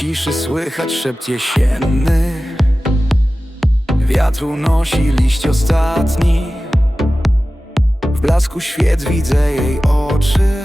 ciszy słychać szept jesienny Wiatr unosi liść ostatni. W blasku świec widzę jej oczy.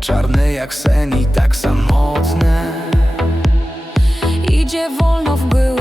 Czarne jak sen i tak samotne. Idzie wolno w mgły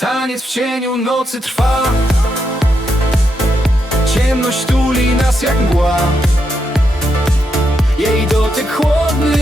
Taniec w cieniu nocy trwa. Ciemność tuli nas jak mgła. Jej dotyk chłodny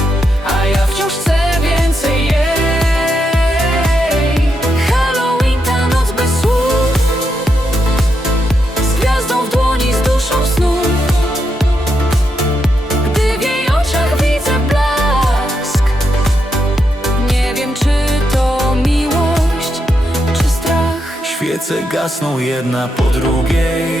Świece gasną jedna po drugiej.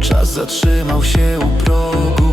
Czas zatrzymał się u progu.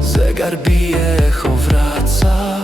Zegar bije, echo wraca.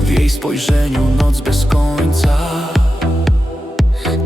W jej spojrzeniu noc bez końca.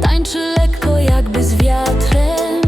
Tańczy lekko jakby z wiatrem.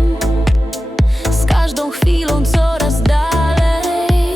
Z każdą chwilą coraz dalej.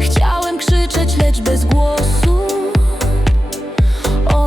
Chciałem krzyczeć, lecz bez głosu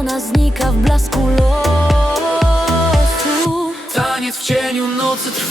Ona znika w blasku losu. Taniec w cieniu nocy trwa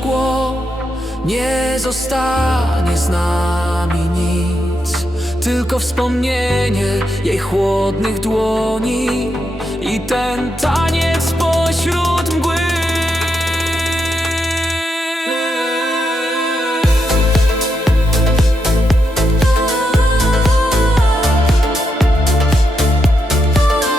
szkło Nie zostanie z nami nic Tylko wspomnienie jej chłodnych dłoni I ten taniec pośród